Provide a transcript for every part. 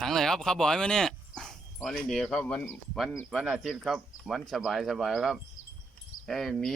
ถังไหนครับครับบอยมาเนี่ยฮอลิเดย์ครับวันวันวันอาทิตย์ครับ วันสบายสบายครับเอ้มี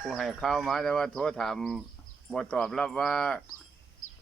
ผู้ให้ข้าวมาแต่ว่าโทรถามบ่ตอบรับว่า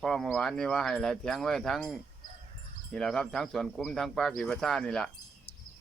พ่อเมื่อวานนี้ว่าให้หลายเทียงไว้ทั้งนี่แหละครับ ทั้งสวนกุ้มทั้งป้าผีประชานี่แหละ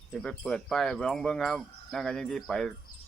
ที่ไปเปิดป้ายร้องเบิ้งครับนั่นก็ยังที่ไป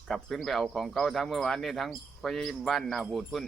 กลับขึ้นไปเอาของเก่าทั้งเมื่อวานนี้ทั้งพยบ้านนาบูดพุ่น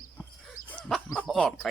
ออกไป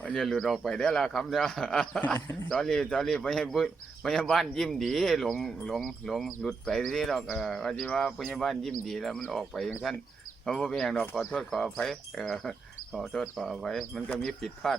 มันจะหลุดออกไปได้ละคำเดียวจอรี่จอรี่พยาบุพยาบ้านยิ้มดีหลงหลงหลงหลุดไปที่ดอกเออว่าที่ว่าพยาบ้านยิ้มดีแล้วมันออกไปอย่างท่านเขาบ่เป็นอย่างดอกขอโทษขออภัยเออขอโทษขออภัยมันก็มีผิดพลาด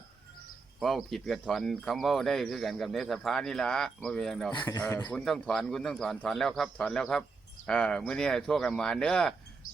เว่าผิดกับถอนคำว่าได้คือกันกับในสภานี่ละบ่เป็นอย่างดอกเออคุณต้องถอนคุณต้องถอนถอนแล้วครับ ถอนแล้วครับเออมื้อนี้ให้โทษกันมาเด้อ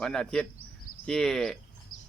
วันอาทิตย์ที่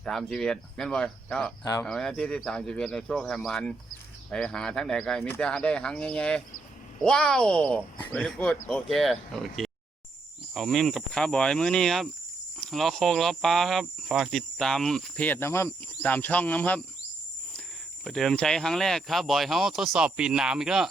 สามสิบเอ็ดแม่นบ่เจ้าครับเอาวันอาทิตย์ที่สามสิบเอ็ดในโชคให้มันไปหาทั้งไหนไกลมีแต่หาได้หังใหญ่ๆว้าวเวลีกูดโอเค โอเค เอามิมกับข้าวบอยมื้อนี้ครับล้อโคกล้อปลาครับ ฝากติดตามเพจนะครับตามช่องนะครับ ประเดิมใช้ครั้งแรกครับบอยเขาทดสอบปีนหน้ำอีกแล้ว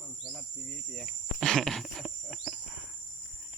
ต้องใช้รัดทีวีเจีย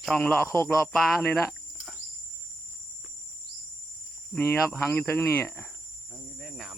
ช่องล้อโคกล้อปลานี่นะ นี่ครับหังอยู่ถึงนี่ทั้งนี้ได้หนาม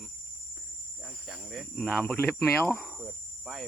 ย่างจังเลยหน้ำบักเล็บแมว เปิดป้าย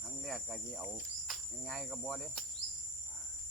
ครั้งแรกก็ที่เอาง่ายๆก็บ่เด้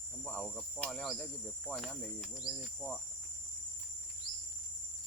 ทำบ่เอากับพ่อแล้วจะจะไปพ่อย้ำเลยอีกบ่ได้พ่อ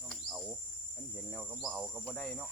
ต้องเอาอันเห็นแล้วก็บ่เอาก็บ่ได้เนาะ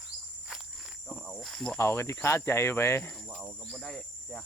ต้องเอาบ่เอากันที่คาใจไปบ่เอาก็บ่ได้จ้ะ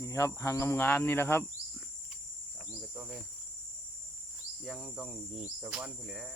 นี่ครับหังงามๆนี่แหละครับจับมันก็ต้องเลย ยังต้องดีบตะวันไปแหล้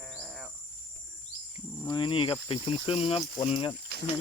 วมือนี่ครับเป็นคึมๆครับฝนครับ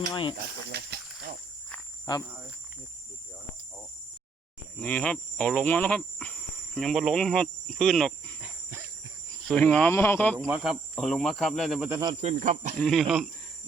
ย่อยตัดไปเลยครับเอาเลยนี่ดีบเดี๋ยวเนาะเอาๆนี่ครับเอาลงมาแล้วครับ ยังบ่ลงฮอดพื้นหรอก สวยงามมากครับลงมาครับเอาลงมาครับแล้วจะมันจะทอดขึ้นครับนี่ครับ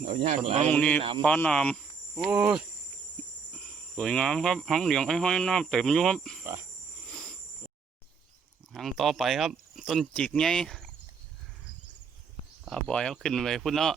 เอายากต้นหลาไม้ยตรงนี้น้ฟ้าน้ำโอ้ยำสวยงามครับหังเหลียงห้อยๆน้ำเต็มอยู่ครับไปหังต่อไปครับ ต้นจิกไงอาบอยเขาขึ้นไปพุ่นแล้ว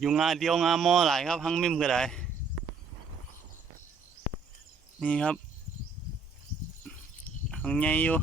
อยู่งาเดียวงามอหลายครับหังมิมก็ได้ นี่ครับหังใหญ่อยู่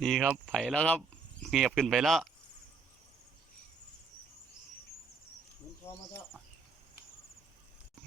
นี่ครับไผแล้วครับ เงียบขึ้นไปแล้ว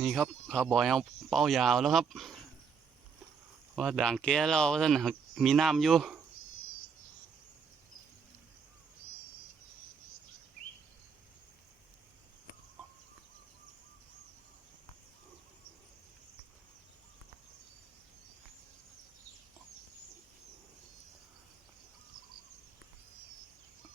นี่ครับข้าบอยเอาเป้ายาวแล้วครับ ว่าด่างแก้แล้วท่านมีน้ำอยู่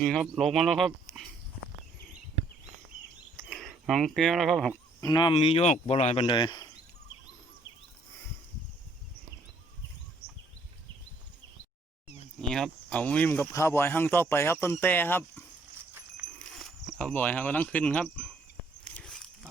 นี่ครับลงมาแล้วครับหางแก้วแล้วครับน้ำมีโยกบ่หลายปันใดนี่ครับ เอามิมกับข้าวบอยหังต่อไปครับ ต้นแต่ครับข้าวบอยครับกำลังขึ้นครับ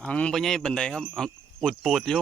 หังบ่ใหญ่ปันใดครับหังอุดปูดอยู่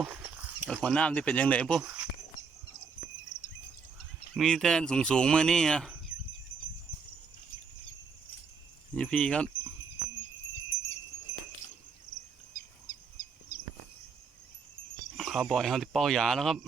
แต่หัวน้ำที่เป็นยังไงปุ๊มีแต่สูงๆมือนี่นะ นี่พี่ครับ ข้าวบอยเขาที่เป้ายาแล้วครับ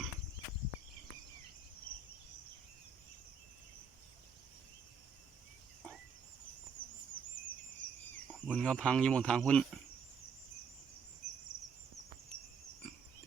บุญก็พังอยู่บนทางหุ้น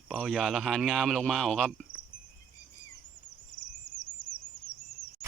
เป้ายาแล้วหานงามลงมาเอาครับ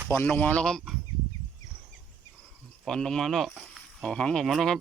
ฝนลงมาแล้วครับ ฝนลงมาแล้วเอาหังออกมาแล้วครับ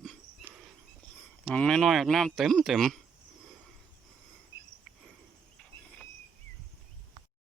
หังน้อยๆน้ำเต็มเต็ม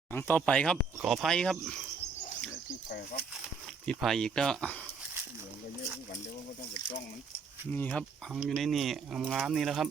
หลังต่อไปครับ ขออภัยครับที่ไข่ครับพี่ไผ่อีกก็เหลืองก็เยอะเหมือนกันเดี๋ยวมันก็ต้องไปจ้องมันนี่ครับหังอยู่ในนี่งามๆนี่แหล้วครับ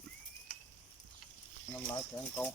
น้ำลายแข็งเก่า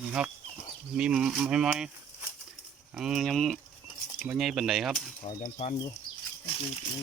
นี่ครับมีไม่ไม่หังยัง บ่ใหญ่ปานใดครับขอจันฟันอยู่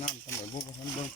น้ำสมัยบุกพันเบิ้ง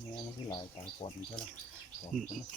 เนี่ยมันคือหลายสายปอดใช่ไหม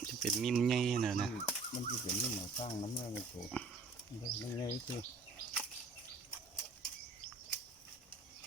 จะเป็นมีมใหญ่น่ะนะมันจะเป็นมีมหมาสร้างน้ำแร่ในโถมันใหญ่คือ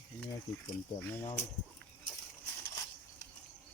มันใหญ่ติดฝนตกเงาๆเลย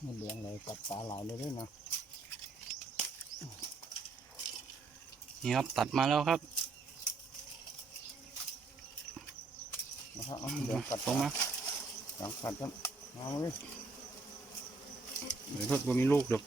มันเลี้ยงเลยกัดปลาหลายเลยด้วยนะนี่ครับตัดมาแล้วครับนะครับเอาเลี้ยงกัดตรงมาเลี้ยงกัดครับมาเลยเดี๋ยวรถบ่มีลูกเดี๋ยว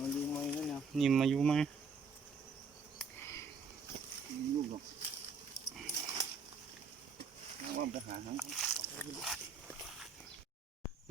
มาดูไหมนั่นนะนิ่มมาอยู่ไหมลูกหรอกว่าไปหาหาง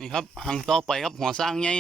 นี่ครับหังต่อไปครับหัวสร้างใหญ่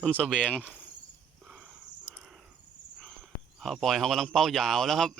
ต้นเสบียงเขาปล่อยเขากำลังเป้ายาวแล้วครับ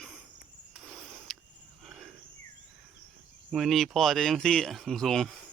เมื่อนี้พ่อจะยังซี่สูงๆ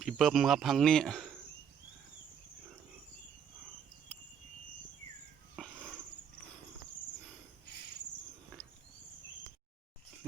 พี่เบิ้มครับพังนี้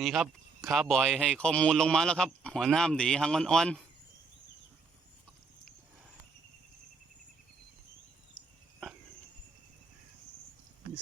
นี่ครับคาร์บอยให้ข้อมูลลงมาแล้วครับ หัวหน้ามดีหังอ่อนๆ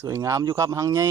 สวยงามอยู่ครับหังใหญ่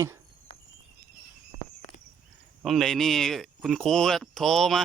วันไหนนี่คุณครูก็โทรมา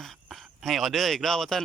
ให้ออเดอร์อีกแล้วว่าท่าน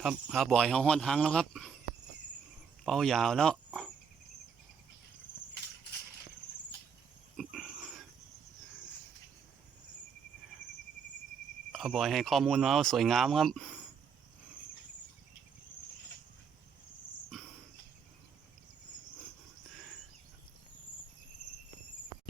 ครับคาร์บอยเขาฮอดหังแล้วครับ เป้ายาวแล้ว บอยให้ข้อมูลมาสวยงามครับ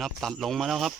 ครับตัดลงมาแล้วครับ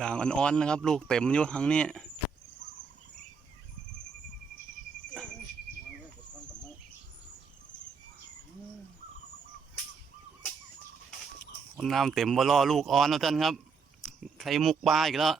ด่างอ่อนๆนะครับ ลูกเต็มอยู่ทางนี้ น้ำเต็มบ่รอลูกอ่อนแล้วท่านครับใครมุกบ้าอีกแล้ว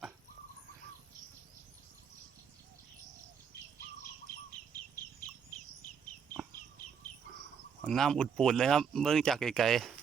น้ำอุดปูดเลยครับ เบิ่งจากไกลๆ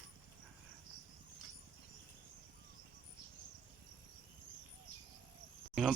ครับ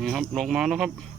นี่ครับลงมาแล้วครับ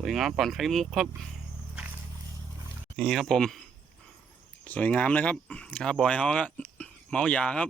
สวยงามปั่นไข่มุกครับ นี่ครับผม สวยงามเลยครับครับบอยเขาก็เมายาครับ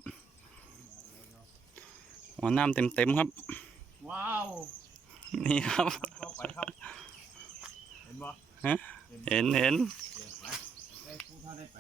หัวน้ำเต็มๆครับ ว้าว นี่ครับเข้าไปครับเห็นบ่เห็นเห็นได้ผู้ท่าได้ไป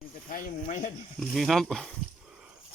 นี่จะใช้ยังไม่เห็นนี่ครับ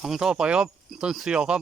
ทางต่อไปครับ ต้นเสียวครับ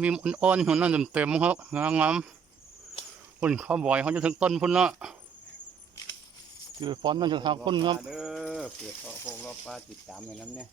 มีอ่อนๆหัวน้ำเต็มๆครับงามงามๆ พุ่นข้าวบอยเขาจะถึงต้นพุ่นละคือฟอนต์มันจะทางพุ่นครับเด้อเปียกก็พวกเราปลาติดตามในน้ำเนี่ย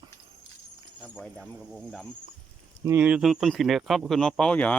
ถ้าบ่อยดำกับองค์ดนี่จะถึงต้นขี้เหล็กครับคือมาเป้าหยา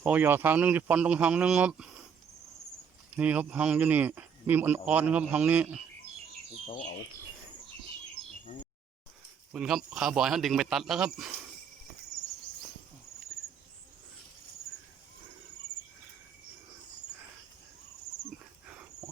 เป้าหยาทางหนึงที่ฟอนต์ตรงทางหนึงครับ นี่ครับทางอยู่นี่ มีอ่อนๆครับทางนี้ำที่เขาเอาคุณครับขาบอยเขาดึงไปตัดแล้วครับ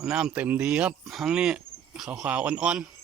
น้ำเต็มดีครับทางนี้ขาวๆอ่อนๆ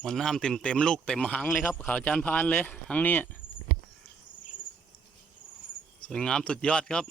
หัวน้ำเต็มเต็มๆลูกเต็มหังเลยครับขาวจานพานเลยทางนี้ สวยงามสุดยอดครับ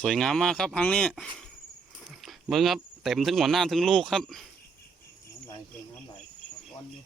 สวยงามมากครับทางนี้ เบิ้งครับ เต็มถึงหัวหน้าถึงลูกครับน้ำไหลเป็นน้ำไหลวันนี้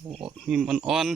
โอ้มีมันอ่อน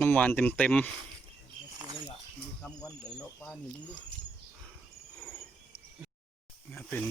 น้ำหวานเต็มเต็มนี่เป็น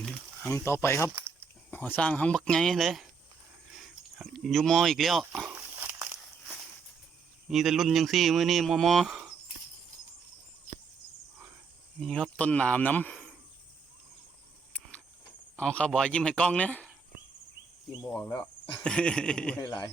หังต่อไปครับหัวสร้างหังบักไงเลยอยู่มออีกแล้วนี่แต่รุ่นยังซี่มือนี่มอมอนี่ครับต้นหนามน้ำ เอาข้าวบอยยิ้มให้กล้องเนี่ยที่มองแล้วไม่หลาย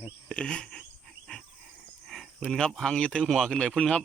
พุ่นครับหังอยู่ถึงหัวขึ้นไปพุ่นครับ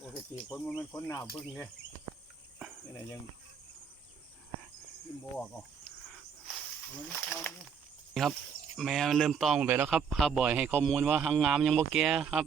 ปกติคนมันเป็นคนหนาวพึ่งเนี่ยนี่แหละยังที่มองออกมันไม่เข้าเนี่ยแม่มันเริ่มต้องไปแล้วครับข้าบ่อยให้ข้อมูลว่าหังงามยังบ่แก่ครับ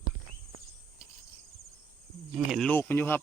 ยังเห็นลูกมันอยู่ครับ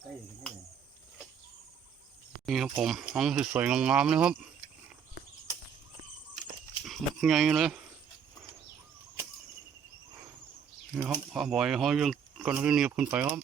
ใกล้ถึงนี่ นี่ครับผมห้องสวยๆงามๆเลยครับบักใหญ่เลยนี่ครับข้าบ่อยเขายังกำลังเนียบขึ้นไปครับ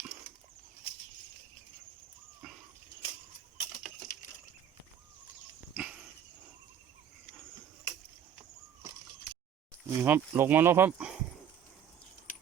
นี่ครับลงมาแล้วครับ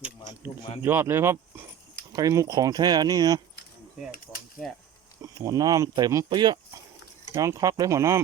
ทุกมันทุกมันยอดเลยครับไข่มุกของแท้นี่นะแค่ของแค่ หัวหน้ามันเต็มเปี้ยยางคักเลยหัวหน้า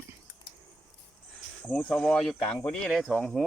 หูสวออยู่กลางพอดีเลยสองหู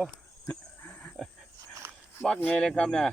บักไงเลยครับเนี่ย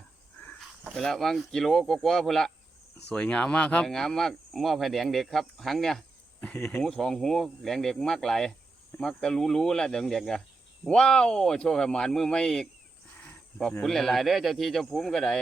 เวลาวังกิโลกว่าๆพุ่นละสวยงามมากครับสวยงามมากมอบให้แดงเด็กครับหังเนี่ยหูสองหูแดงเด็กมากหลายมักจะรู้รู้ๆแล้วแดงเด็กอะว้าวโชว์ให้หมานมือไม่อีกขอบคุณหลายๆเด้อเจ้าที่เจ้าภูมิก็ได้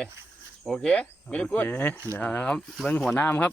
โอเคไม่ได้กดโอเคเดี๋ยวนะครับเบิ้งหัวหน้าครับ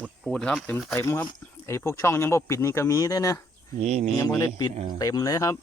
อุดปูดครับเต็มเต็มๆครับไอ้พวกช่องยังบ่ปิดนี่ก็มีด้วยนะนี่มียังบ่ได้ปิดอ่าเต็มเลยครับ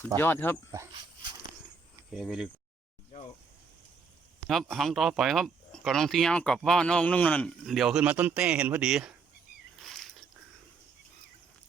สุดยอดครับโอเคไม่ได้ครับหังต่อไปครับกำลังที่ย่างกลับว่านน้องนึงนั่นเดี๋ยวขึ้นมาต้นเต้เห็นพอดี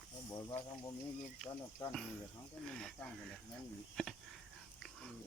เขาบอกว่าข้างบนนี้ตอนนั้นกั้นมีทั้งก็มีมาตั้งกันเลยนั่นมี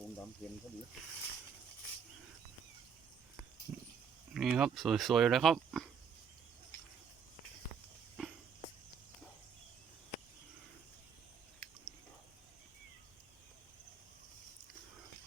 องค์ดำเทียนพอดีนี่ครับสวยๆเลยครับ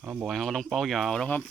เขาบอกให้เขาต้องเป้ายาวแล้วครับ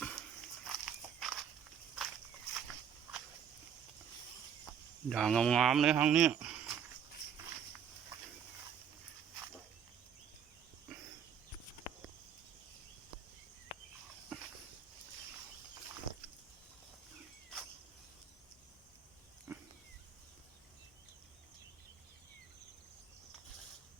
อย่างงามๆเลยครั้งนี้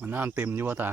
มันน้ำเต็มอยู่ว่าตา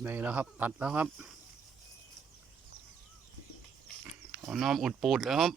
ไม่แล้วครับ ตัดแล้วครับ เอาน้ำอุดปูดเลยครับ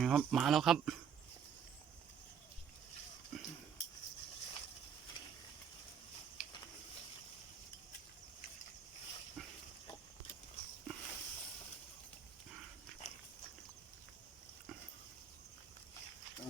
นี่ครับมาแล้วครับ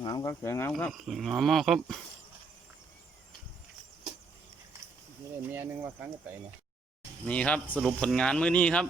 งามครับสวยงามครับสวยงามมากครับนี่ได้เมียนึงว่าครั้งก็ไต่เนี่ยนี่ครับสรุปผลงานมื้อนี้ครับ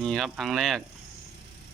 นี่ครับครั้งแรก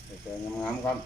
สวยงามๆครับ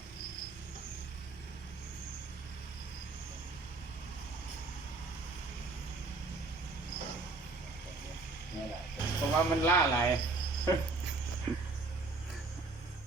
เพราะว่ามันล่าหลาย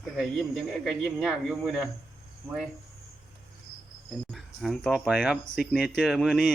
ก็ให้ยิ้มจังไงก็ยิ้มยากอยู่มือเนี่ยเมื่อยครั้งต่อไปครับซิกเนเจอร์มื้อนี้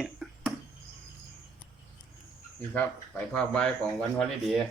นี่ครับไปภาคบ่ายของวันฮอลิเดย์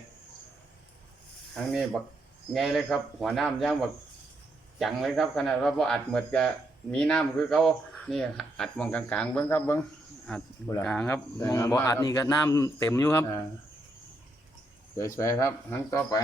ครั้งนี้บักไงเลยครับ หัวน้ำย่างบัก จังเลยครับ ขนาดว่าพออัดหมดก็มีน้ำคือเขานี่อัดมองกลางๆเบิ้งครับเบิ้งอัดบุระกลางครับได้มองงามบ่มากอัดครับนี่ก็น้ำเต็มอยู่ครับอ่าสวยๆครับครั้งต่อไป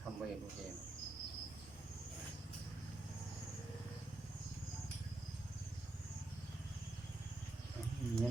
คำว่าเห็นโอเคน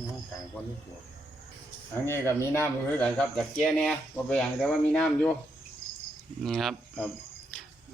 น้องกลางคนนี่ตัวอันนี้ก็มีน้ำอยู่คือกันครับจากเกี้ยเนี่ยว่าไปอย่างแต่ว่ามีน้ำอยู่ นี่ครับ ครับ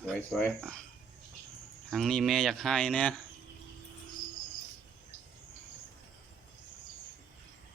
สวยสวยทางนี้แม่อยากให้เนี่ย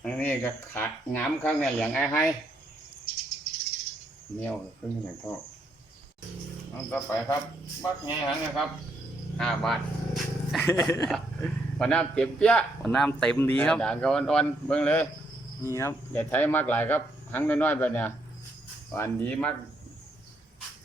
อันนี้ก็ขาดน้ำข้างในอย่างไอ้ให้เนี้ยวขึ้นหนึ่งเท่าน้องต่อไปครับ บักแง่หันนะครับห้าบาทพอน้ำเต็มเปี้ยวันน้ำเต็มดีครับด่างก็อ่อนๆเบิ่งเลย นี่ครับอย่าใช้มากหลายครับหังน้อยๆแบบเนี้ยหวานดีมาก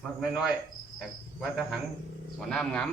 มากน้อยๆแต่ว่าถ้าหังหัวน้ำงาม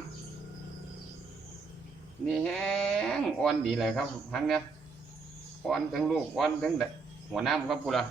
นี่แห้งอ่อนดีเลยครับหังเนี้ยอ่อนทั้งลูกอ่อนทั้งเด็กหัวน้ำครับพูดละ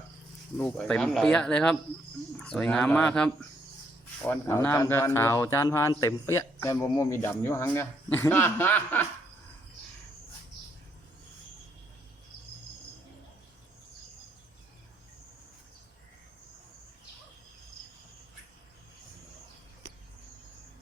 ลูกเต็มเปี้ยเลยครับ สวยงามมากครับอ่อนหัขาววน้ำก็จานขาวจานพานเต็มเปี้ยแต่บ่มมีดำอยู่หังเนี้ย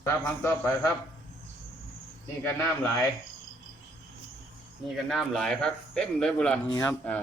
ครับคำต่อไปครับ นี่ก็น้ำไหลนี่ก็น้ำไหลครับ เต็มเลยบุระนี่ครับอ่า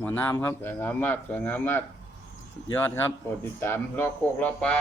หัวน้ำครับสวยงามมากสวยงามมากสุดยอดครับโปรดติดตามลอกโคกลอกปลา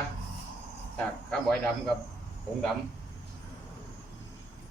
จากข้าวบอยดำกับผมด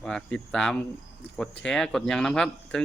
ฝากติดตามกดแชร์กดอย่างนะครับถึง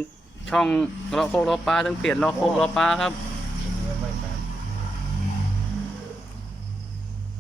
ช่องเลาะโคกเลาะปลาถึงเปลี่ยนเลาะโคกเลาะปลาครับำไม่แปลก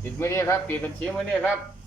ปิดมือนี้ครับปิดบัญชีมือนี้ครับ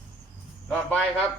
รอบไปครับ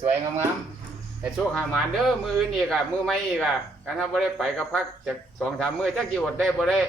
สวยๆงามๆแต่โชคหาหมานเด้อมืออื่นอีกอะมือไม่อีกอะการทำบ่ได้ไปกับพักจากสองสามมือจักกี่อดได้บ่ได้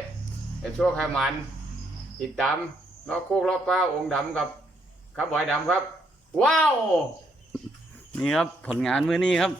แต่โชคหาหมานติดตามลอกโคกลอกปลาองค์ดำกับข้าวบอยดำครับ ว้าว นี่ครับผลงานมื้อนี้ครับ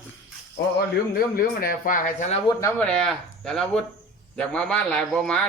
โอ้โอ้ลืมลืมลืมอะไรฝากให้ชาลวุฒิน้ำอะไรชาลวุฒิอยากมาบ้านหลายบ่มา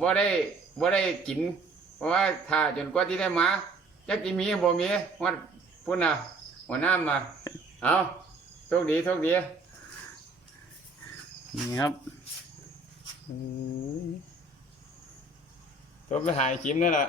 บ่ได้บ่ได้กิน เพราะว่าถ้าจนกว่าที่ได้มาจักกี่มีบ่มีวัด พุ่นน่ะหัวหน้ามา เอาโชคดีโชคดีนี่ครับตัวไปหายชิมนั่นแหละ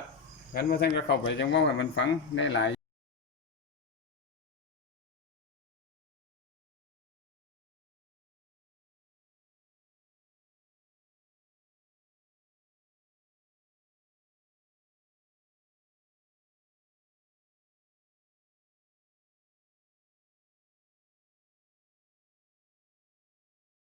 งั้นมาสั่งก็เข้าไปจังว่าให้มันฟังได้หลาย